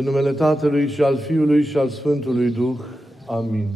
În numele Tatălui și al Fiului și al Sfântului Duh. Amin.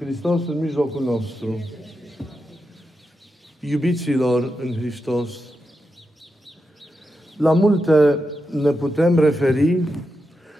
Hristos în mijlocul nostru. Iubiților în Hristos, la multe ne putem referi,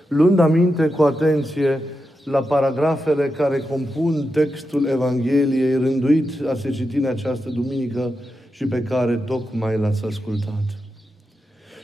luând aminte cu atenție la paragrafele care compun textul Evangheliei rânduit a se citi în această duminică și pe care tocmai l-ați ascultat.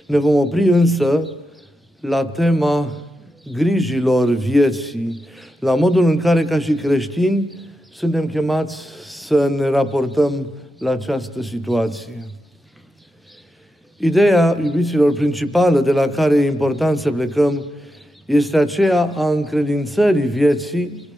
Ne vom opri însă la tema grijilor vieții, la modul în care, ca și creștini, suntem chemați să ne raportăm la această situație. Ideea, iubiților, principală de la care e important să plecăm este aceea a încredințării vieții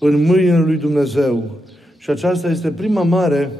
în mâinile lui Dumnezeu. Și aceasta este prima mare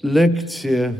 lecție,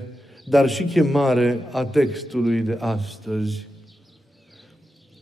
dar și chemare a textului de astăzi.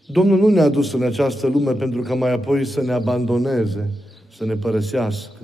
Domnul nu ne-a dus în această lume pentru ca mai apoi să ne abandoneze, să ne părăsească.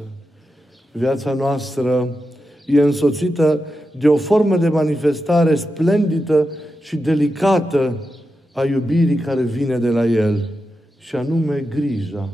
Viața noastră e însoțită de o formă de manifestare splendidă și delicată a iubirii care vine de la El, și anume grija,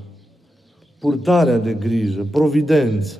purtarea de grijă, providența.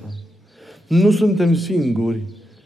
Nu suntem singuri,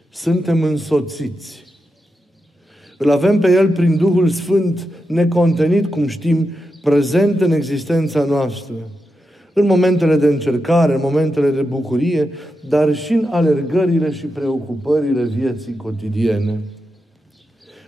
suntem însoțiți. Îl avem pe El prin Duhul Sfânt necontenit, cum știm, prezent în existența noastră. În momentele de încercare, în momentele de bucurie, dar și în alergările și preocupările vieții cotidiene.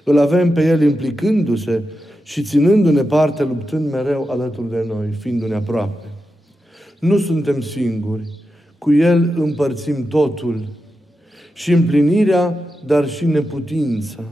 Îl avem pe El implicându-se și ținându-ne parte, luptând mereu alături de noi, fiindu-ne aproape. Nu suntem singuri. Cu El împărțim totul. Și împlinirea, dar și neputința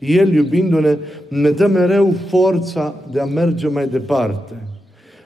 el, iubindu-ne, ne dă mereu forța de a merge mai departe,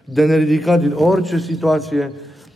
de a ne ridica din orice situație,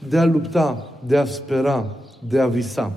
de a lupta, de a spera, de a visa.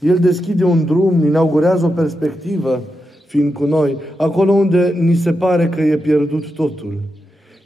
El deschide un drum, inaugurează o perspectivă, fiind cu noi, acolo unde ni se pare că e pierdut totul.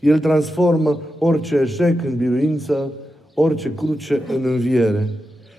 El transformă orice eșec în biruință, orice cruce în înviere,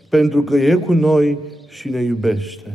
pentru că e cu noi și ne iubește.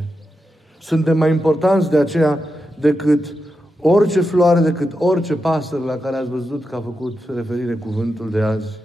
Suntem mai importanți de aceea decât orice floare, decât orice pasăre la care ați văzut că a făcut referire cuvântul de azi.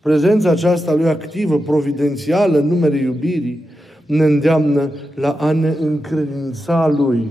Prezența aceasta lui activă, providențială, în numele iubirii, ne îndeamnă la a ne încredința Lui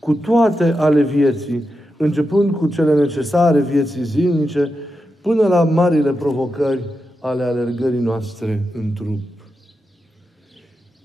cu toate ale vieții, începând cu cele necesare vieții zilnice, până la marile provocări ale alergării noastre în trup.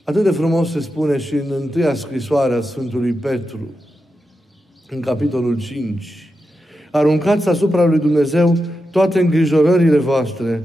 Atât de frumos se spune și în întâia scrisoare a Sfântului Petru, în capitolul 5. Aruncați asupra lui Dumnezeu toate îngrijorările voastre,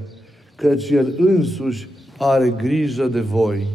căci El însuși are grijă de voi.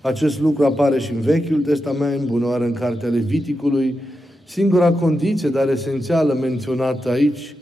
Acest lucru apare și în Vechiul Testament, bunoară în Cartea Leviticului, singura condiție, dar esențială menționată aici,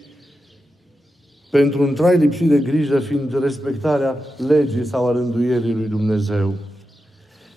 pentru un trai lipsit de grijă fiind respectarea legii sau a rânduierii lui Dumnezeu.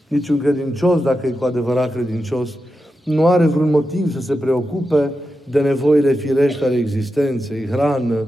Niciun credincios, dacă e cu adevărat credincios, nu are vreun motiv să se preocupe de nevoile firești ale existenței, hrană,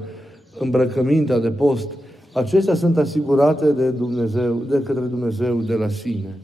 îmbrăcămintea de post. Acestea sunt asigurate de Dumnezeu, de către Dumnezeu de la sine.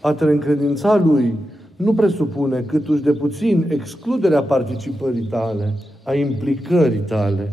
A te încredința Lui nu presupune câtuși de puțin excluderea participării tale, a implicării tale.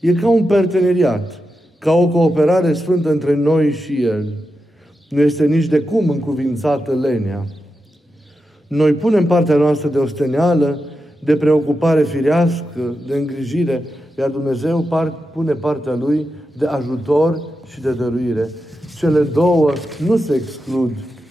E ca un parteneriat, ca o cooperare sfântă între noi și El. Nu este nici de cum încuvințată lenea. Noi punem partea noastră de osteneală, de preocupare firească, de îngrijire, iar Dumnezeu par, pune partea Lui de ajutor și de dăruire. Cele două nu se exclud,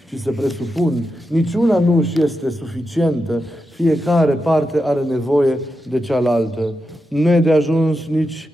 ci se presupun. Niciuna nu și este suficientă. Fiecare parte are nevoie de cealaltă. Nu e de ajuns nici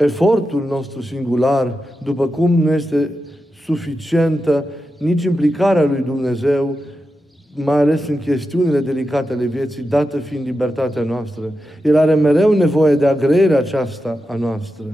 efortul nostru singular, după cum nu este suficientă nici implicarea lui Dumnezeu, mai ales în chestiunile delicate ale vieții, dată fiind libertatea noastră. El are mereu nevoie de agreerea aceasta a noastră.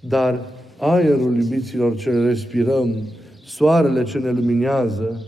Dar aerul iubiților ce respirăm, soarele ce ne luminează,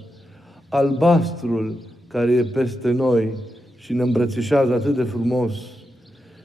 albastrul care e peste noi și ne îmbrățișează atât de frumos,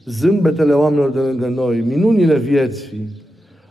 zâmbetele oamenilor de lângă noi, minunile vieții,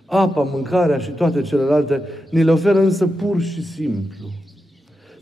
apa, mâncarea și toate celelalte, ni le oferă însă pur și simplu.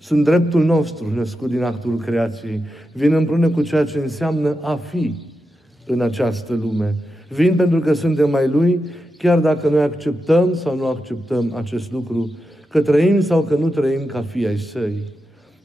Sunt dreptul nostru născut din actul creației. Vin împreună cu ceea ce înseamnă a fi în această lume. Vin pentru că suntem mai Lui, chiar dacă noi acceptăm sau nu acceptăm acest lucru, că trăim sau că nu trăim ca fii ai Săi.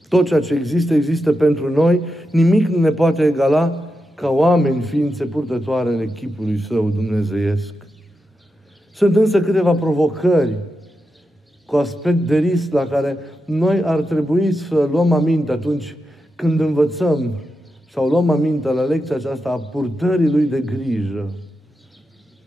Tot ceea ce există, există pentru noi, nimic nu ne poate egala ca oameni, ființe purtătoare în echipului Său dumnezeiesc. Sunt însă câteva provocări cu aspect de risc la care noi ar trebui să luăm aminte atunci când învățăm sau luăm aminte la lecția aceasta a purtării Lui de grijă,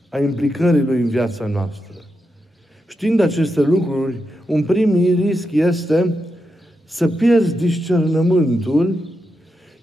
a implicării Lui în viața noastră. Știind aceste lucruri, un prim risc este să pierzi discernământul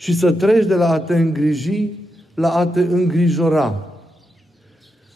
și să treci de la a te îngriji la a te îngrijora.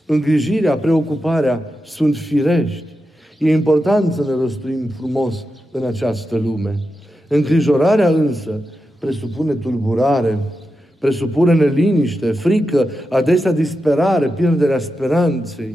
Îngrijirea, preocuparea sunt firești. E important să ne răstuim frumos în această lume. Îngrijorarea însă presupune tulburare, presupune neliniște, frică, adesea disperare, pierderea speranței.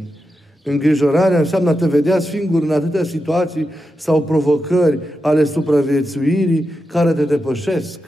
Îngrijorarea înseamnă a te vedea singur în atâtea situații sau provocări ale supraviețuirii care te depășesc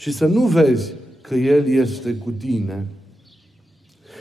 și să nu vezi că El este cu tine.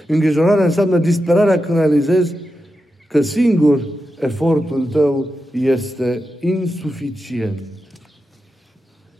Îngrijorarea înseamnă disperarea când realizezi că singur efortul tău este insuficient.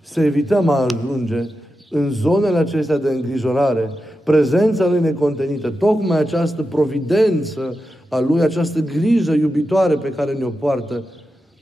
Să evităm a ajunge în zonele acestea de îngrijorare, prezența Lui necontenită, tocmai această providență a Lui, această grijă iubitoare pe care ne-o poartă,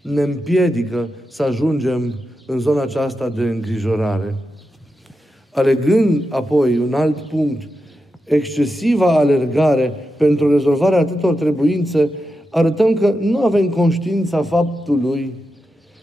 ne împiedică să ajungem în zona aceasta de îngrijorare. Alegând apoi un alt punct, excesiva alergare pentru rezolvarea atâtor trebuințe, arătăm că nu avem conștiința faptului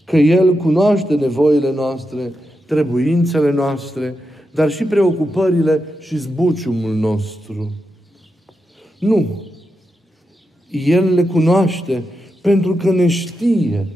că El cunoaște nevoile noastre, trebuințele noastre, dar și preocupările și zbuciumul nostru. Nu. El le cunoaște pentru că ne știe.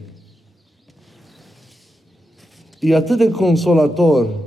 E atât de consolator,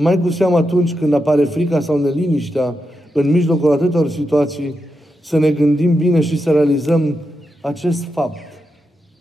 mai cu seamă atunci când apare frica sau neliniștea în mijlocul atâtor situații, să ne gândim bine și să realizăm acest fapt,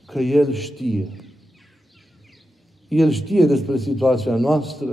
că El știe. El știe despre situația noastră,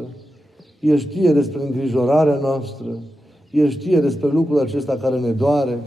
El știe despre îngrijorarea noastră, El știe despre lucrul acesta care ne doare,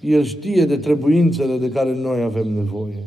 El știe de trebuințele de care noi avem nevoie.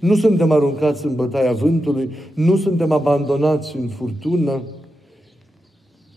Nu suntem aruncați în bătaia vântului, nu suntem abandonați în furtună.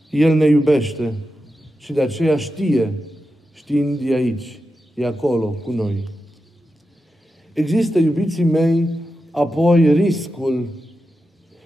El ne iubește și de aceea știe, știind de aici, e acolo cu noi. Există, iubiții mei, apoi riscul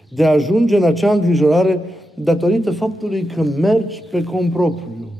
de a ajunge în acea îngrijorare datorită faptului că mergi pe compropriu.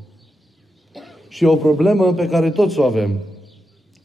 Și e o problemă pe care toți o avem.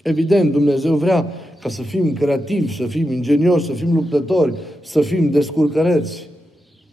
Evident, Dumnezeu vrea ca să fim creativi, să fim ingenioși, să fim luptători, să fim descurcăreți,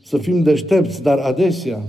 să fim deștepți, dar adesea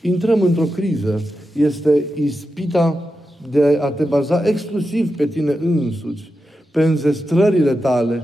intrăm într-o criză. Este ispita de a te baza exclusiv pe tine însuți, pe înzestrările tale,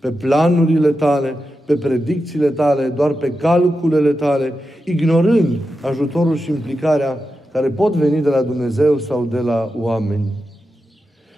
pe planurile tale, pe predicțiile tale, doar pe calculele tale, ignorând ajutorul și implicarea care pot veni de la Dumnezeu sau de la oameni.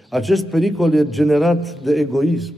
Acest pericol e generat de egoism.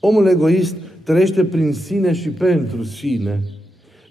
Omul egoist trăiește prin sine și pentru sine.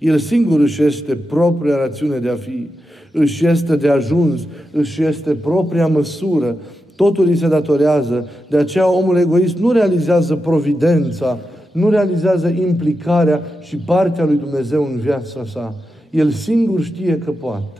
El singur își este propria rațiune de a fi, își este de ajuns, își este propria măsură, totul îi se datorează. De aceea omul egoist nu realizează providența, nu realizează implicarea și partea lui Dumnezeu în viața sa. El singur știe că poate.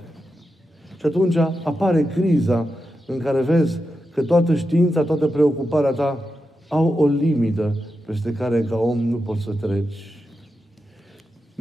Și atunci apare criza în care vezi că toată știința, toată preocuparea ta au o limită peste care ca om nu poți să treci.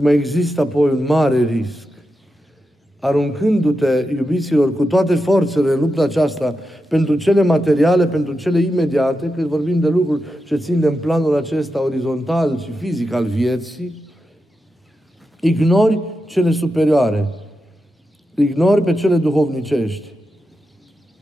Mai există apoi un mare risc. Aruncându-te, iubiților, cu toate forțele în lupta aceasta, pentru cele materiale, pentru cele imediate, când vorbim de lucruri ce țin de în planul acesta orizontal și fizic al vieții, ignori cele superioare, ignori pe cele duhovnicești.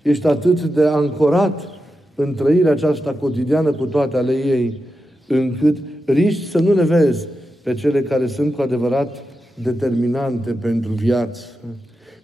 Ești atât de ancorat în trăirea aceasta cotidiană cu toate ale ei, încât riști să nu le vezi pe cele care sunt cu adevărat determinante pentru viață.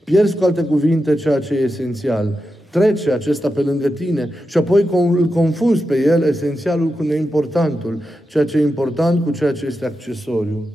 Pierzi cu alte cuvinte ceea ce e esențial. Trece acesta pe lângă tine și apoi îl confunzi pe el, esențialul cu neimportantul, ceea ce e important cu ceea ce este accesoriu.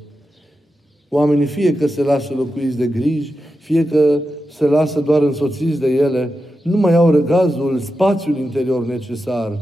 Oamenii fie că se lasă locuiți de griji, fie că se lasă doar însoțiți de ele, nu mai au răgazul, spațiul interior necesar,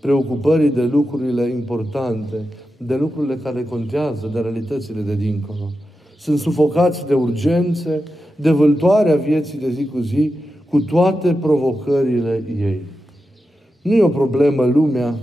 preocupării de lucrurile importante, de lucrurile care contează, de realitățile de dincolo. Sunt sufocați de urgențe, de vâltoarea vieții de zi cu zi, cu toate provocările ei. Nu e o problemă lumea,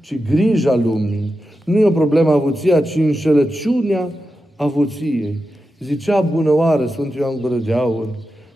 ci grija lumii. Nu e o problemă avuția, ci înșelăciunea avuției. Zicea bună oară Sfântul Ioan Gură de Aur,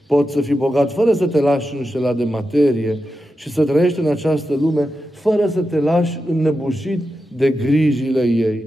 poți să fii bogat fără să te lași înșelat de materie și să trăiești în această lume fără să te lași înnebușit de grijile ei.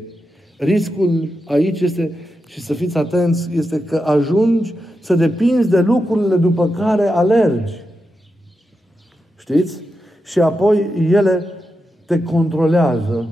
Riscul aici este, și să fiți atenți, este că ajungi să depinzi de lucrurile după care alergi. Știți? Și apoi ele te controlează.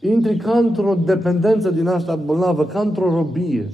Intri ca într-o dependență din asta bolnavă, ca într-o robie.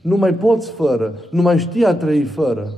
Nu mai poți fără, nu mai știi a trăi fără.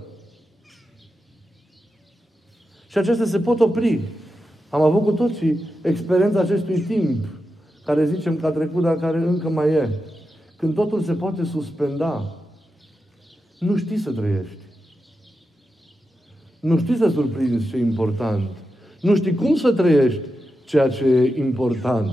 Și acestea se pot opri. Am avut cu toții experiența acestui timp, care zicem că a trecut, dar care încă mai e. Când totul se poate suspenda, nu știi să trăiești. Nu știi să surprinzi ce e important. Nu știi cum să trăiești ceea ce e important.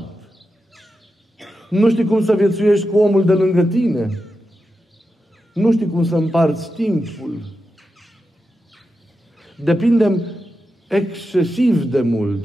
Nu știi cum să viețuiești cu omul de lângă tine. Nu știi cum să împarți timpul. Depindem excesiv de mult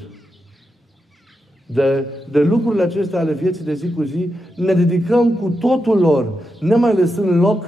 de, de lucrurile acestea ale vieții de zi cu zi, ne dedicăm cu totul lor, nemai lăsând loc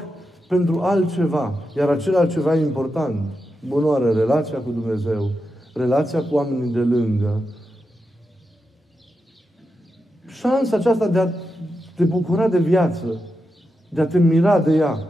pentru altceva. Iar acel altceva e important. Bunoară, relația cu Dumnezeu, relația cu oamenii de lângă. Șansa aceasta de a te bucura de viață, de a te mira de ea.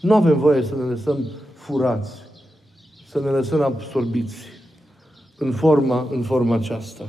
Nu avem voie să ne lăsăm furați, să ne lăsăm absorbiți în forma, în forma aceasta.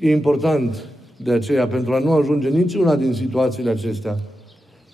E important de aceea, pentru a nu ajunge niciuna din situațiile acestea,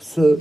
să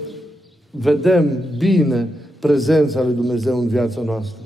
vedem bine prezența lui Dumnezeu în viața noastră.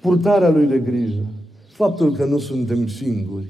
Purtarea Lui de grijă. Faptul că nu suntem singuri.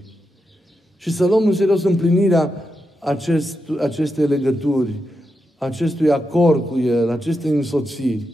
Și să luăm în serios împlinirea acest, acestei legături, acestui acord cu El, acestei însoțiri.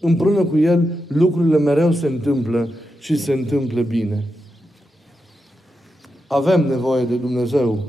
Împreună cu El, lucrurile mereu se întâmplă și se întâmplă bine. Avem nevoie de Dumnezeu.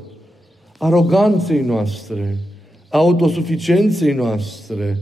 Aroganței noastre, autosuficienței noastre,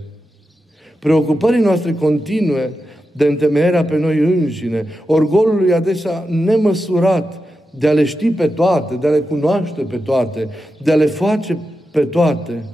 preocupării noastre continue de întemeierea pe noi înșine, orgolului adesea nemăsurat de a le ști pe toate, de a le cunoaște pe toate, de a le face pe toate,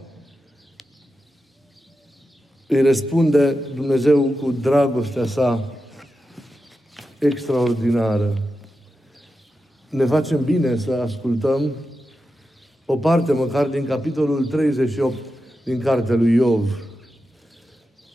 îi răspunde Dumnezeu cu dragostea sa extraordinară. Ne facem bine să ascultăm o parte măcar din capitolul 38 din cartea lui Iov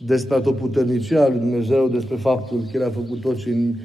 despre atotputernicia lui Dumnezeu, despre faptul că El a făcut tot ce în,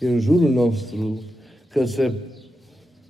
în jurul nostru, că, se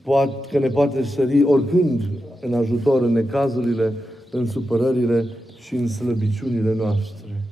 poate, că ne poate sări oricând în ajutor, în necazurile, în supărările și în slăbiciunile noastre.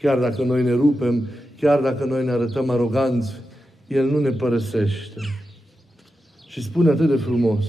Chiar dacă noi ne rupem, chiar dacă noi ne arătăm aroganți, El nu ne părăsește. Și spune atât de frumos.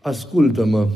Ascultă-mă.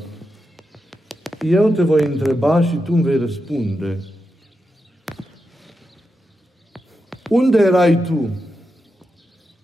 Eu te voi întreba și tu îmi vei răspunde. Unde erai tu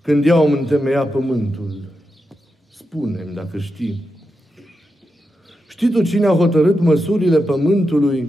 când eu am întemeiat pământul? Spune dacă știi. Știi tu cine a hotărât măsurile pământului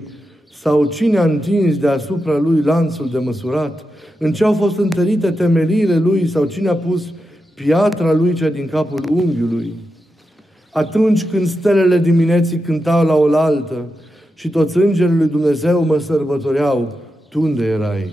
sau cine a întins deasupra lui lanțul de măsurat? În ce au fost întărite temeliile lui sau cine a pus piatra lui cea din capul unghiului? Atunci când stelele dimineții cântau la oaltă și toți îngerii lui Dumnezeu mă sărbătoreau, tu unde erai?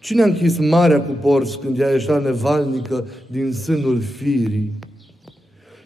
Cine a închis marea cu porți când ea ieșea nevalnică din sânul firii?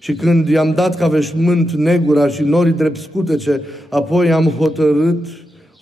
Și când i-am dat ca veșmânt negura și norii drept scutece, apoi am hotărât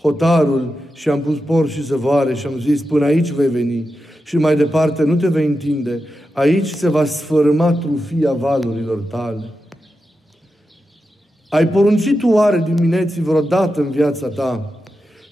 hotarul și am pus porci și zăvoare și am zis, până aici vei veni și mai departe nu te vei întinde. Aici se va sfârma trufia valurilor tale. Ai poruncit oare dimineții vreodată în viața ta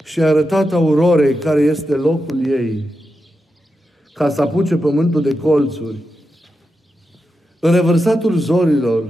și ai arătat aurorei care este locul ei? ca să apuce pământul de colțuri. În revărsatul zorilor,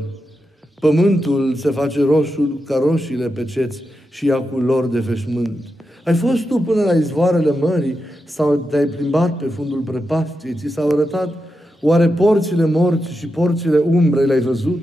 pământul se face roșu ca roșiile pe ceți și ia lor de veșmânt. Ai fost tu până la izvoarele mării sau te-ai plimbat pe fundul prăpastiei, ți s-au arătat oare porțile morții și porțile umbrei le-ai văzut?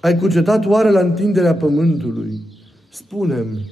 Ai cucetat oare la întinderea pământului? Spune-mi,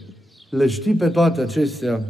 le știi pe toate acestea?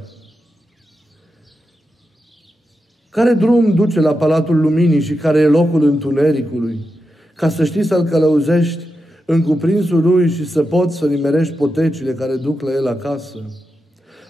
Care drum duce la Palatul Luminii și care e locul întunericului? Ca să știi să-l călăuzești în cuprinsul lui și să poți să nimerești potecile care duc la el acasă.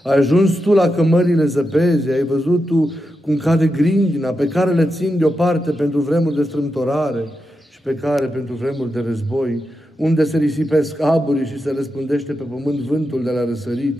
Ai ajuns tu la cămările zăpezi, ai văzut tu cum cade grindina, pe care le țin deoparte pentru vremuri de strâmtorare și pe care pentru vremuri de război, unde se risipesc aburii și se răspândește pe pământ vântul de la răsărit.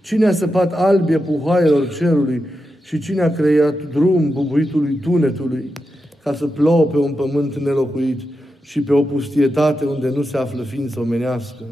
Cine a săpat albie puhoaielor cerului și cine a creat drum bubuitului tunetului ca să plouă pe un pământ nelocuit și pe o pustietate unde nu se află ființă omenească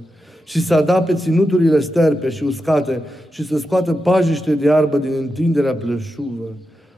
și să da pe ținuturile sterpe și uscate și să scoată pajiște de iarbă din întinderea plășuvă.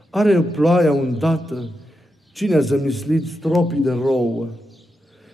Are ploaia undată? Cine a zămislit stropii de rouă?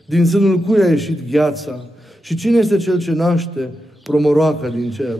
Din sânul cui a ieșit gheața? Și cine este cel ce naște promoroaca din cer?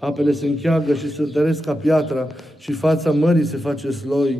Apele se încheagă și se întăresc ca piatra și fața mării se face sloi.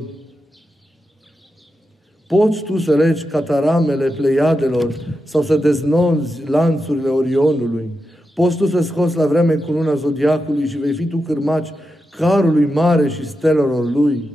Poți tu să legi cataramele pleiadelor sau să deznozi lanțurile Orionului. Poți tu să scoți la vreme cu luna zodiacului și vei fi tu cârmaci carului mare și stelelor lui.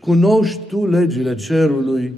Cunoști tu legile cerului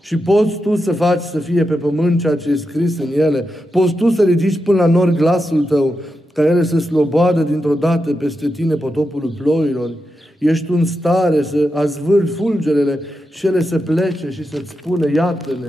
și poți tu să faci să fie pe pământ ceea ce e scris în ele. Poți tu să ridici până la nor glasul tău, ca ele să sloboadă dintr-o dată peste tine potopul ploilor. Ești în stare să azvârli fulgerele și ele să plece și să-ți spune, iată-ne.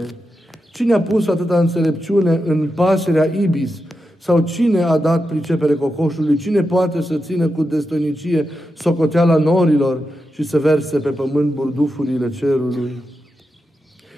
Cine a pus atâta înțelepciune în pasărea ibis? Sau cine a dat pricepere cocoșului? Cine poate să țină cu destoinicie socoteala norilor și să verse pe pământ burdufurile cerului?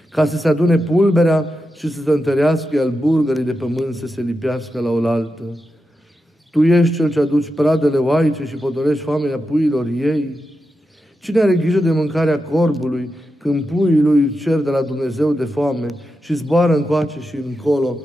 Ca să se adune pulberea și să se întărească al burgării de pământ să se lipească la oaltă. Tu ești cel ce aduci pradele oaice și potorești foamea puilor ei. Cine are grijă de mâncarea corbului când puii lui cer de la Dumnezeu de foame și zboară încoace și încolo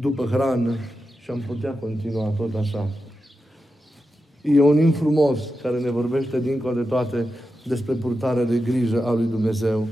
după hrană? Și am putea continua tot așa. E un in frumos care ne vorbește dincolo de toate despre purtarea de grijă a lui Dumnezeu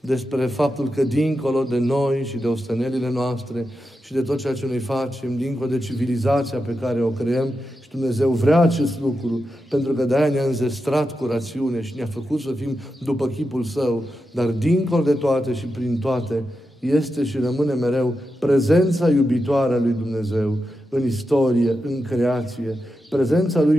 despre faptul că dincolo de noi și de ostenelile noastre și de tot ceea ce noi facem, dincolo de civilizația pe care o creăm, și Dumnezeu vrea acest lucru, pentru că de-aia ne-a înzestrat cu rațiune și ne-a făcut să fim după chipul Său, dar dincolo de toate și prin toate, este și rămâne mereu prezența iubitoare a lui Dumnezeu în istorie, în creație, prezența Lui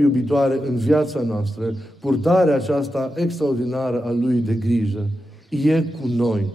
iubitoare în viața noastră, purtarea aceasta extraordinară a Lui de grijă e cu noi.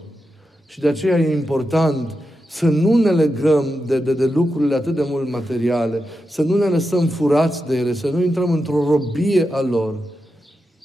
Și de aceea e important să nu ne legăm de, de, de lucrurile atât de mult materiale, să nu ne lăsăm furați de ele, să nu intrăm într-o robie a lor.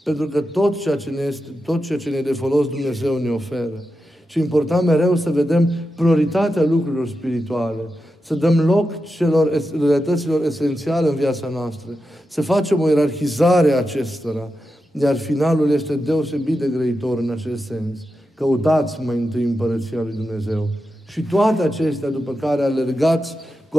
Pentru că tot ceea ce ne este, tot ceea ce ne de folos Dumnezeu ne oferă. Și important mereu să vedem prioritatea lucrurilor spirituale, să dăm loc celor realităților esențiale în viața noastră, să facem o ierarhizare a acestora, iar finalul este deosebit de grăitor în acest sens. Căutați mai întâi împărăția lui Dumnezeu. Și toate acestea, după care alergați cu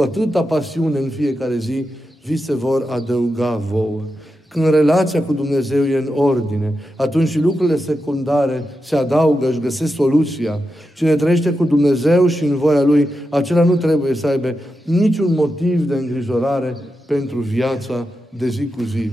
atâta pasiune în fiecare zi, vi se vor adăuga vouă. Când relația cu Dumnezeu e în ordine, atunci și lucrurile secundare se adaugă, își găsesc soluția. Cine trăiește cu Dumnezeu și în voia Lui, acela nu trebuie să aibă niciun motiv de îngrijorare pentru viața de zi cu zi.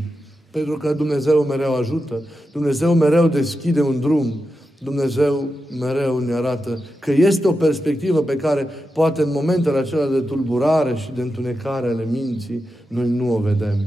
Pentru că Dumnezeu mereu ajută, Dumnezeu mereu deschide un drum, Dumnezeu mereu ne arată că este o perspectivă pe care poate în momentele acelea de tulburare și de întunecare ale minții, noi nu o vedem.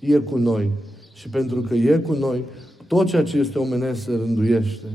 E cu noi. Și pentru că e cu noi, tot ceea ce este omenesc se rânduiește.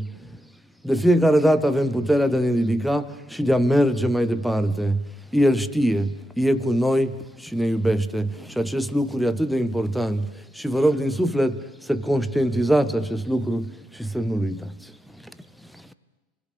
De fiecare dată avem puterea de a ne ridica și de a merge mai departe. El știe, e cu noi și ne iubește. Și acest lucru e atât de important. Și vă rog din suflet să conștientizați acest lucru și să nu-l uitați.